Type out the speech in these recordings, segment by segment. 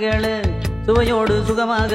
கதைகள் சுவையோடு சுகமாக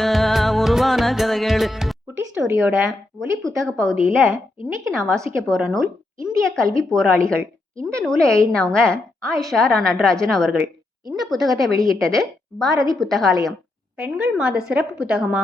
உருவான கதைகள். குட்டி ஸ்டோரியோட ஒலி புத்தக பகுதியில் இன்னைக்கு நான் வாசிக்க போகிற நூல் இந்திய கல்வி போராளிகள். இந்த நூலை எழுதினவங்க ஆயிஷா ரா நடராஜன் அவர்கள். இந்த புத்தகத்தை வெளியிட்டது பாரதி புத்தகாலயம். பெண்கள் மாத சிறப்பு புத்தகமா?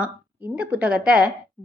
இந்த புத்தகத்தை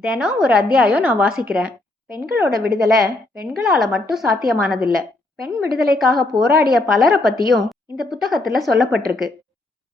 தினம் ஒரு அத்தியாயம் நான் வாசிக்கிறேன். பெண்களோட விடுதலை பெண்களால் மட்டும் சாத்தியமானதில்லை. பெண் விடுதலைக்காக போராடிய பலரை பற்றியும் இந்த புத்தகத்தில் சொல்லப்பட்டிருக்கு.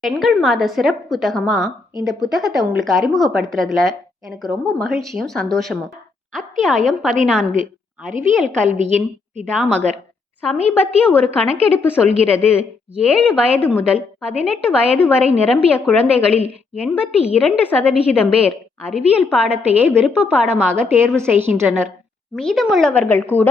பெண்கள் மாத சிறப்பு புத்தகமா? இந்த புத்தகத்தை உங்களுக்கு அறிமுகப்படுத்துறதுல எனக்கு ரொம்ப மகிழ்ச்சியும் சந்தோஷமும். அத்தியாயம் பதினான்கு. அறிவியல் கல்வியின் பிதாமகர். சமீபத்திய ஒரு கணக்கெடுப்பு சொல்கிறது ஏழு வயது முதல் பதினெட்டு வயது வரை நிரம்பிய குழந்தைகளில் எண்பத்தி இரண்டு சதவிகிதம் பேர் அறிவியல் பாடத்தையே விருப்ப பாடமாக தேர்வு செய்கின்றனர். மீதமுள்ளவர்கள் கூட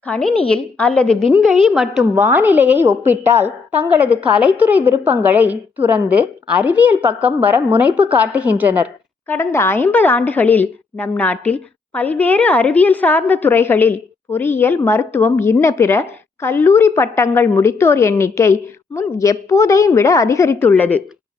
கணினியில் அல்லது விண்வெளி மற்றும் வானிலையை ஒப்பிட்டால் தங்களது கலைத்துறை விருப்பங்களை துறந்து அறிவியல் பக்கம் வர முனைப்பு காட்டுகின்றனர். கடந்த ஐம்பது ஆண்டுகளில் நம் நாட்டில் பல்வேறு அறிவியல் சார்ந்த துறைகளில் பொறியியல் மருத்துவம் இன்ன பிற கல்லூரி பட்டங்கள் முடித்தோர் எண்ணிக்கை முன் எப்போதையும் விட அதிகரித்துள்ளது.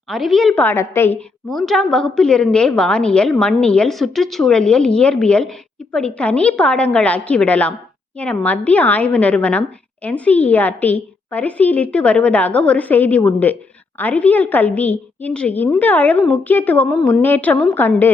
அறிவியல் பாடத்தை மூன்றாம் வகுப்பிலிருந்தே வானியல் மண்ணியல் சுற்றுச்சூழலியல் இயற்பியல் இப்படி தனி பாடங்களாக்கி விடலாம் என மத்திய ஆய்வு நிறுவனம் என்சிஇஆர்டி பரிசீலித்து வருவதாக ஒரு செய்தி உண்டு. அறிவியல் கல்வி இன்று இந்த அளவு முக்கியத்துவமும் முன்னேற்றமும் கண்டு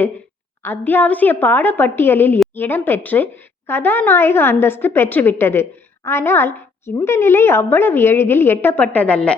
அத்தியாவசிய பாடப்பட்டியலில் இடம்பெற்று கதாநாயக அந்தஸ்து பெற்றுவிட்டது. ஆனால் இந்த நிலை அவ்வளவு எளிதில் எட்டப்பட்டதல்ல.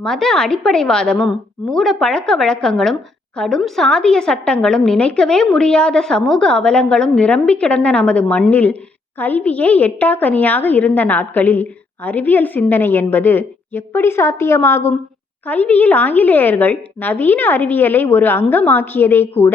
மத அடிப்படைவாதமும் மூட பழக்க வழக்கங்களும் கடும் சாதிய சட்டங்களும் நினைக்கவே முடியாத சமூக அவலங்களும் நிரம்பி கிடந்த நமது மண்ணில் கல்வியே எட்டாக்கனியாக இருந்த நாட்களில் அறிவியல் சிந்தனை என்பது எப்படி சாத்தியமாகும்? கல்வியில் ஆங்கிலேயர்கள் நவீன அறிவியலை ஒரு அங்கமாக்கியதே கூட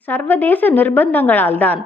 சர்வதேச நிர்பந்தங்களால்தான்.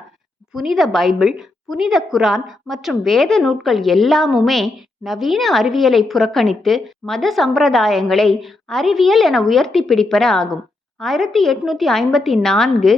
புனித பைபிள் புனித குரான் மற்றும் வேத நூட்கள் எல்லாமுமே நவீன அறிவியலை புறக்கணித்து மத சம்பிரதாயங்களை அறிவியல் என உயர்த்தி பிடிப்பன ஆகும். ஆயிரத்தி எட்நூத்தி ஐம்பத்தி நான்கு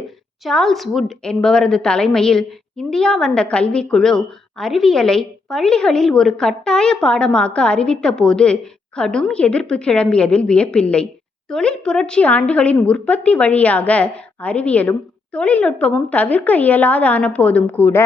சார்ல்ஸ் வுட் என்பவரது தலைமையில் இந்தியா வந்த கல்விக்குழு அறிவியலை பள்ளிகளில் ஒரு கட்டாய பாடமாக்க அறிவித்த போது கடும் எதிர்ப்பு கிளம்பியதில் வியப்பில்லை. தொழில் புரட்சி ஆண்டுகளின் உற்பத்தி வழியாக அறிவியலும் தொழில்நுட்பமும் தவிர்க்க இயலாதான போதும் கூட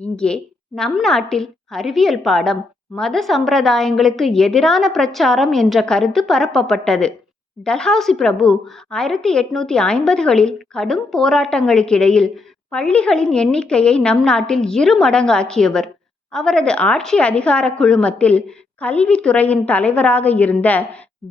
இங்கே நம் நாட்டில் அறிவியல் பாடம் மத சம்பிரதாயங்களுக்கு எதிரான பிரச்சாரம் என்ற கருத்து பரப்பப்பட்டது. டல்ஹவுசி பிரபு ஆயிரத்தி எட்நூத்தி ஐம்பதுகளில் கடும் போராட்டங்களுக்கிடையில் பள்ளிகளின் எண்ணிக்கையை நம் நாட்டில் இரு மடங்காக்கியவர். அவரது ஆட்சி அதிகார குழுமத்தில் கல்வித்துறையின் தலைவராக இருந்த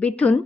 பிதுன்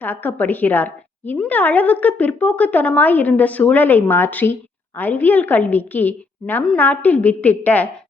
தாக்கப்படுகிறார். இந்த அளவுக்கு பிற்போக்குத்தனமாய் இருந்த சூழலை மாற்றி அறிவியல் கல்விக்கு நம் நாட்டில் வித்திட்ட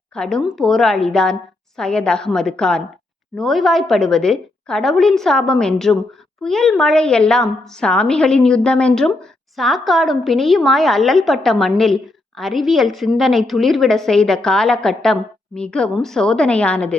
கடும் போராளிதான் சையத் அகமது கான். நோய்வாய்ப்படுவது கடவுளின் சாபம் என்றும் புயல் மழை எல்லாம் சாமிகளின் யுத்தம் என்றும் சாக்காடும் பிணியுமாய் அல்லல் பட்ட மண்ணில் அறிவியல் சிந்தனை துளிர்விட செய்த காலகட்டம் மிகவும் சோதனையானது.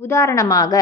உதாரணமாக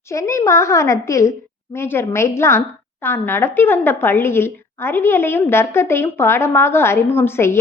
சென்னை மாகாணத்தில் மேஜர் மெய்ட்லாந்த் தான் நடத்தி வந்த பள்ளியில் அறிவியலையும் தர்க்கத்தையும் பாடமாக அறிமுகம் செய்ய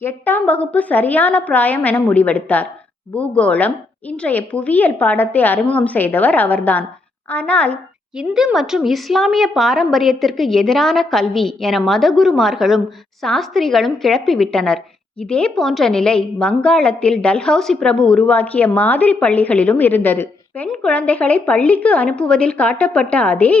எட்டாம் வகுப்பு சரியான பிராயம் என முடிவெடுத்தார். பூகோளம் இன்றைய புவியியல் பாடத்தை அறிமுகம் செய்தவர் அவர்தான். ஆனால் இந்து மற்றும் இஸ்லாமிய பாரம்பரியத்திற்கு எதிரான கல்வி என மதகுருமார்களும் சாஸ்திரிகளும் கிளப்பிவிட்டனர். இதே போன்ற நிலை வங்காளத்தில் டல்ஹவுசி பிரபு உருவாக்கிய மாதிரி பள்ளிகளிலும் இருந்தது. பெண் குழந்தைகளை பள்ளிக்கு அனுப்புவதில் காட்டப்பட்ட அதே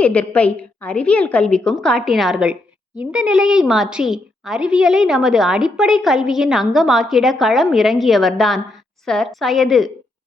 எதிர்ப்பை அறிவியல் கல்விக்கும் காட்டினார்கள். இந்த நிலையை மாற்றி அறிவியலை நமது அடிப்படை கல்வியின் அங்கமாக்கிட களம் இறங்கியவர்தான். சர். சயது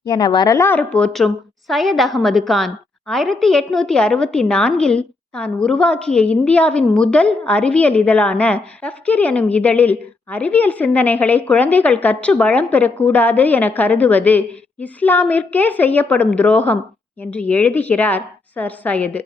என வரலாறு போற்றும் சையத் அகமது கான். ஆயிரத்தி எட்நூத்தி அறுபத்தி நான்கில் தான் உருவாக்கிய இந்தியாவின் முதல் அறிவியல் இதழான தஃப்கிர் எனும் இதழில் அறிவியல் சிந்தனைகளை குழந்தைகள் கற்று பலம் பெறக்கூடாது என கருதுவது இஸ்லாமிற்கே செய்யப்படும் துரோகம் என்று எழுதுகிறார் சர். சயது.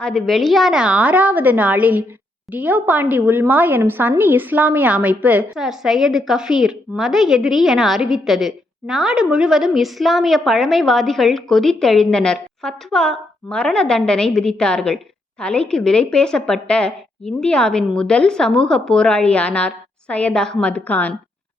அது வெளியான ஆறாவது நாளில் டியோபாண்டி உல்மா எனும் சன்னி இஸ்லாமிய அமைப்பு சர் சையது கஃபீர் மத எதிரி என அறிவித்தது. நாடு முழுவதும் இஸ்லாமிய பழமைவாதிகள் கொதித்தெழுந்தனர். ஃபத்வா மரண தண்டனை விதித்தார்கள். தலைக்கு விலை பேசப்பட்ட இந்தியாவின் முதல் சமூக போராளியானார் சையத் அகமது கான்.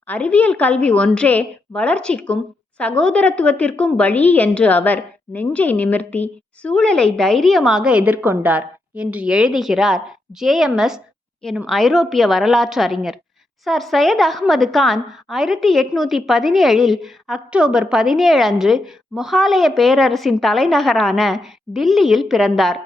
அறிவியல் கல்வி ஒன்றே வளர்ச்சிக்கும் சகோதரத்துவத்திற்கும் வழி என்று அவர் நெஞ்சை நிமிர்த்தி சூழலை தைரியமாக எதிர்கொண்டார். என்று எழுதுகிறார் ஜேஎம்எஸ் எனும் ஐரோப்பிய வரலாற்று அறிஞர். சர் சையத் அகமது கான் ஆயிரத்தி எட்நூத்தி பதினேழில் அக்டோபர் பதினேழு அன்று மொகாலய பேரரசின் தலைநகரான டில்லியில் பிறந்தார்.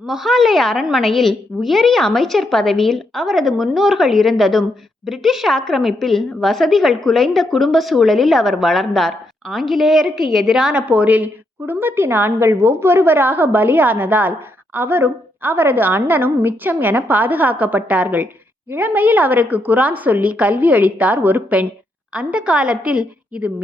மொகாலய அரண்மனையில் உயரிய அமைச்சர் பதவியில் அவரது முன்னோர்கள் இருந்ததும் பிரிட்டிஷ் ஆக்கிரமிப்பில் வசதிகள் குலைந்த குடும்ப சூழலில் அவர் வளர்ந்தார். ஆங்கிலேயருக்கு எதிரான போரில் குடும்பத்தின் ஆண்கள் ஒவ்வொருவராக பலியானதால் அவரும் அவரது அண்ணனும் மிச்சம் என பாதுகாக்கப்பட்டார்கள். இளமையில் அவருக்கு குரான் சொல்லி கல்வி அளித்தார் ஒரு பெண். அந்த காலத்தில் இது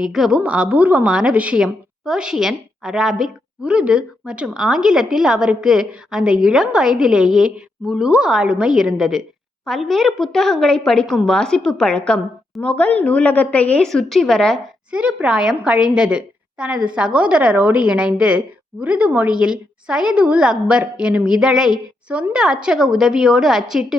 மிகவும் அபூர்வமான விஷயம். பர்ஷியன் அராபிக் உருது மற்றும் ஆங்கிலத்தில் அவருக்கு அந்த இளம் வயதிலேயே முழு ஆளுமை இருந்தது. பல்வேறு புத்தகங்களை படிக்கும் வாசிப்பு பழக்கம் மொகல் நூலகத்தையே சுற்றி வர சிறு பிராயம் கழிந்தது. தனது சகோதரரோடு இணைந்து உருது மொழியில் சயது உல் அக்பர் எனும் இதழை சொந்த அச்சக உதவியோடு அச்சிட்டு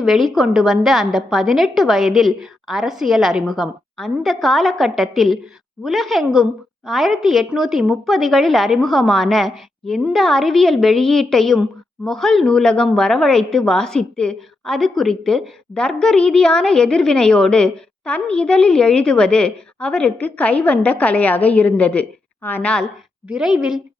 வெளிக்கொண்டு வந்த அந்த பதினெட்டு வயதில் அரசியல் அறிமுகம். அந்த காலகட்டத்தில் உலகெங்கும் ஆயிரத்தி எட்நூத்தி முப்பதுகளில் அறிமுகமான எந்த அறிவியல் வெளியீட்டையும் மொகல் நூலகம் வரவழைத்து வாசித்து அது குறித்து தர்க்க ரீதியான எதிர்வினையோடு தன் இதழில் எழுதுவது அவருக்கு கைவந்த கலையாக இருந்தது. ஆனால் விரைவில்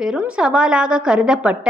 பெரும் சவாலாக கருதப்பட்ட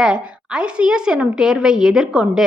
ஐசிஎஸ் எனும் தேர்வை எதிர்கொண்டு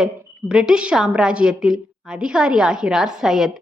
பிரிட்டிஷ் சாம்ராஜ்யத்தில் அதிகாரியாகிறார் சையத்.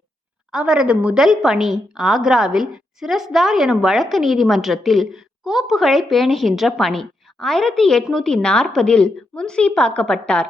அவரது முதல் பணி ஆக்ராவில் சிரஸ்தார் எனும் வழக்கு நீதிமன்றத்தில் கோப்புகளை பேணுகின்ற பணி. ஆயிரத்தி எட்நூத்தி நாற்பதில் முன்சீப்பாக்கப்பட்டார்.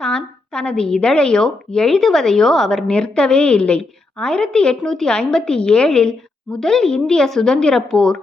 தான் தனது இதழையோ எழுதுவதையோ அவர் நிறுத்தவே இல்லை. ஆயிரத்தி எட்நூத்தி ஐம்பத்தி ஏழில் முதல் இந்திய சுதந்திர போர்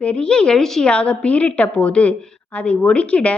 பெரிய எழுச்சியாக பீரிட்ட போது அதை ஒடுக்கிட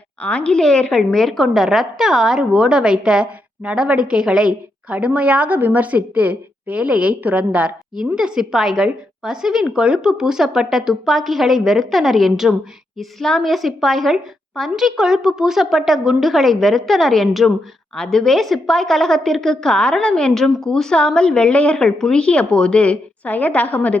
ஆங்கிலேயர்கள் மேற்கொண்ட இரத்த ஆறு ஓட வைத்த நடவடிக்கைகளை கடுமையாக விமர்சித்து வேலையை துறந்தார். இந்த சிப்பாய்கள் பசுவின் கொழுப்பு பூசப்பட்ட துப்பாக்கிகளை வெறுத்தனர் என்றும் இஸ்லாமிய சிப்பாய்கள் பன்றி கொழுப்பு பூசப்பட்ட குண்டுகளை வெறுத்தனர் என்றும் அதுவே சிப்பாய் கலகத்திற்கு காரணம் என்றும் கூசாமல் வெள்ளையர்கள் புழுகிய போது சையத் அகமது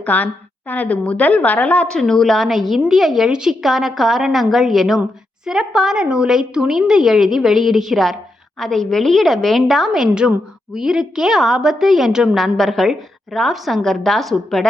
கான் தனது முதல் வரலாற்று நூலான இந்திய எழுச்சிக்கான காரணங்கள் எனும் சிறப்பான நூலை துணிந்து எழுதி வெளியிடுகிறார். அதை வெளியிட வேண்டாம் என்றும் உயிருக்கே ஆபத்து என்றும் நண்பர்கள் ராவ் சங்கர் தாஸ் உட்பட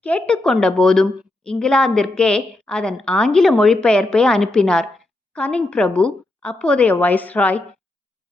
கேட்டுக்கொண்ட போதும் இங்கிலாந்திற்கே அதன் ஆங்கில மொழிபெயர்ப்பை அனுப்பினார். கனிங் பிரபு அப்போதைய வைஸ்ராய்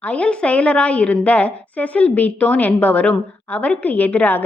அயல் செயலராயிருந்த செசில் பீத்தோன் என்பவரும் அவருக்கு எதிராக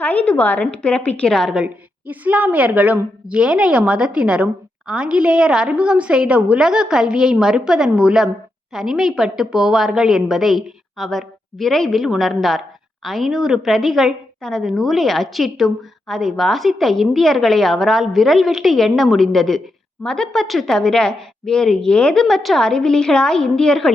கைது வாரண்ட் பிறப்பிக்கிறார்கள். இஸ்லாமியர்களும் ஏனைய மதத்தினரும் ஆங்கிலேயர் அறிமுகம் செய்த உலக கல்வியை மறுப்பதன் மூலம் தனிமைப்பட்டு போவார்கள் என்பதை அவர் விரைவில் உணர்ந்தார். ஐநூறு பிரதிகள் தனது நூலை அச்சிட்டும் அதை வாசித்த இந்தியர்களை அவரால் விரல் விட்டு எண்ண முடிந்தது. மதப்பற்று தவிர வேறு ஏதுமற்ற அறிவிலிகளாய் இந்தியர்கள்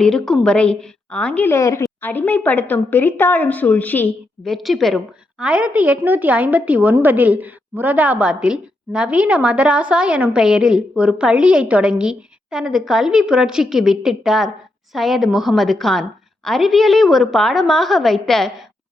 இருக்கும் வரை ஆங்கிலேயர்கள் அடிமைப்படுத்தும் பிரித்தாளும் சூழ்ச்சி வெற்றி பெறும். ஆயிரத்தி எட்நூத்தி ஐம்பத்தி ஒன்பதில் முரதாபாத்தில் நவீன மதராசா எனும் பெயரில் ஒரு பள்ளியை தொடங்கி தனது கல்வி புரட்சிக்கு வித்திட்டார் சையது முகமது கான். அறிவியலை ஒரு பாடமாக வைத்த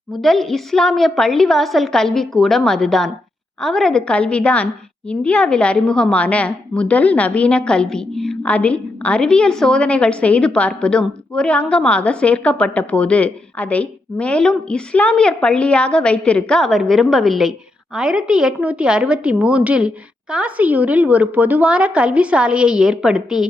முதல் இஸ்லாமிய பள்ளிவாசல் கல்வி கூடம் அதுதான். அவரது கல்விதான் இந்தியாவில் அறிமுகமான முதல் நவீன கல்வி. அதில் அறிவியல் சோதனைகள் செய்து பார்ப்பதும் ஒரு அங்கமாக சேர்க்கப்பட்ட போது அதை மேலும் இஸ்லாமியர் பள்ளியாக வைத்திருக்க அவர் விரும்பவில்லை. ஆயிரத்தி எட்நூத்தி அறுபத்தி மூன்றில் காசியூரில் ஒரு பொதுவான கல்வி சாலையை ஏற்படுத்தி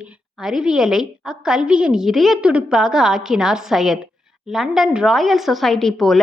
அறிவியலை அக்கல்வியின் இதய துடிப்பாக ஆக்கினார் சையத். லண்டன் ராயல் சொசைட்டி போல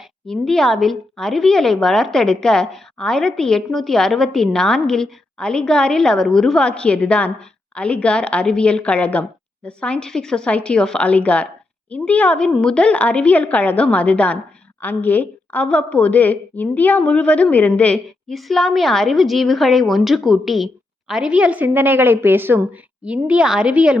இந்தியாவில் அறிவியலை வளர்த்தெடுக்க ஆயிரத்தி எட்நூத்தி அறுபத்தி நான்கில் அலிகாரில் அவர் உருவாக்கியதுதான் அலிகார் அறிவியல் கழகம் the scientific society of Aligarh இந்தியாவின் முதல் அறிவியல் கழகம் அதுதான். அங்கே அவ்வப்போது இந்தியா முழுவதும் இருந்து இஸ்லாமிய அறிவுஜீவிகளை ஒன்று கூட்டி அறிவியல் சிந்தனைகளை பேசும் இந்திய அறிவியல்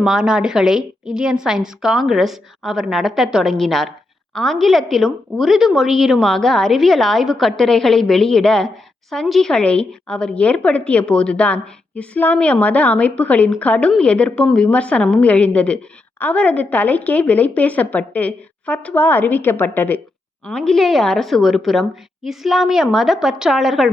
மாநாடுகளை இந்தியன் சயின்ஸ் காங்கிரஸ் அவர் நடத்தத் தொடங்கினார். ஆங்கிலத்திலும் உருது மொழியிலுமாக அறிவியல் ஆய்வு கட்டுரைகளை வெளியிட சஞ்சிகளை அவர் ஏற்படுத்திய போதுதான் இஸ்லாமிய மத அமைப்புகளின் கடும் எதிர்ப்பும் விமர்சனமும் எழுந்தது. அவரது தலைக்கே விலை பேசப்பட்டு ஃபத்வா அறிவிக்கப்பட்டது. ஆங்கிலேய அரசு ஒருபுறம் இஸ்லாமிய மத பற்றாளர்கள்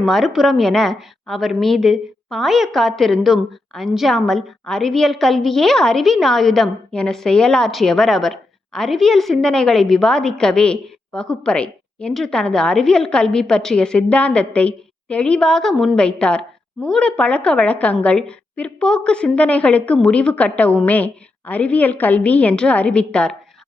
மறுபுறம் என அவர் மீது பாய காத்திருந்தும் அஞ்சாமல் அறிவியல் கல்வியே அறிவின் ஆயுதம் என செயலாற்றியவர் அவர். அறிவியல் சிந்தனைகளை விவாதிக்கவே வகுப்பறை என்று தனது அறிவியல் கல்வி பற்றிய சித்தாந்தத்தை தெளிவாக முன்வைத்தார். மூட பழக்க வழக்கங்கள் பிற்போக்கு சிந்தனைகளுக்கு முடிவு கட்டவுமே அறிவியல் கல்வி என்று அறிவித்தார்.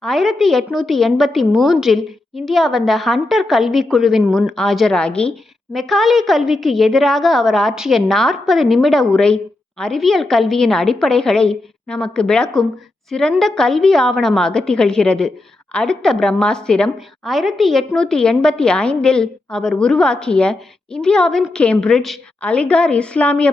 ஆயிரத்தி எட்நூத்தி எண்பத்தி மூன்றில் இந்தியா வந்த ஹண்டர் கல்வி குழுவின் முன் ஆஜராகி மெக்காலே கல்விக்கு எதிராக அவர் ஆற்றிய நாற்பது நிமிட உரை அறிவியல் கல்வியின் அடிப்படைகளை நமக்கு விளக்கும் சிறந்த கல்வி ஆவணமாக திகழ்கிறது. அடுத்த பிரம்மாஸ்திரம் ஆயிரத்தி எட்நூத்தி எண்பத்தி ஐந்தில் அவர் உருவாக்கிய இந்தியாவின் கேம்பிரிட்ஜ் அலிகார் இஸ்லாமிய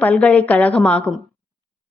பல்கலைக்கழகமாகும்.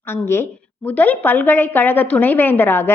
அங்கே முதல் பல்கலைக்கழக துணைவேந்தராக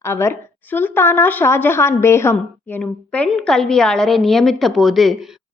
அவர் சுல்தானா ஷாஜஹான் பேகம் எனும் பெண் கல்வியாளரை நியமித்த போது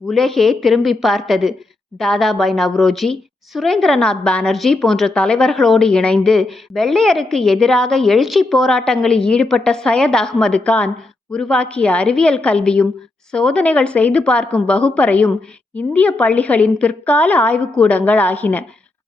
உலகே திரும்பி பார்த்தது. தாதாபாய் நவ்ரோஜி சுரேந்திரநாத் பானர்ஜி போன்ற தலைவர்களோடு இணைந்து வெள்ளையருக்கு எதிராக எழுச்சி போராட்டங்களில் ஈடுபட்ட சையத் அகமது கான் உருவாக்கிய அறிவியல் கல்வியும் சோதனைகள் செய்து பார்க்கும் வகுப்பறையும் இந்திய பள்ளிகளின் பிற்கால ஆய்வுக்கூடங்கள் ஆகின.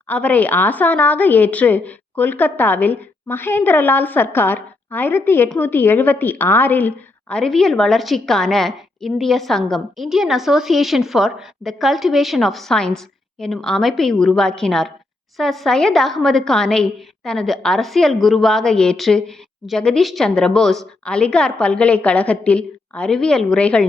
அவரை ஆசானாக ஏற்று கொல்கத்தாவில் மகேந்திரலால் சர்க்கார் ஆயிரத்தி எட்நூத்தி எழுபத்தி ஆறில் அறிவியல் வளர்ச்சிக்கான இந்திய சங்கம் Indian association for the cultivation of science எனும் அமைப்பை உருவாக்கினார். சர் சையத் அகமது கானை தனது அரசியல் குருவாக ஏற்று ஜெகதீஷ் சந்திர போஸ் அலிகார் பல்கலைக்கழகத்தில் அறிவியல் உரைகள்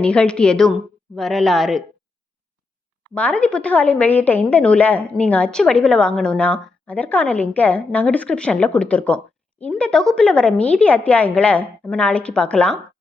நிகழ்த்தியதும் வரலாறு. பாரதி புத்தகாலயம் வெளியிட்ட இந்த நூலை நீங்கள் அச்சு வடிவில் வாங்கணும்னா அதற்கான லிங்கை நாங்கள் டிஸ்கிரிப்ஷனில் கொடுத்துருக்கோம். இந்த தொகுப்பில் வர மீதி அத்தியாயங்களை நம்ம நாளைக்கு பார்க்கலாம்.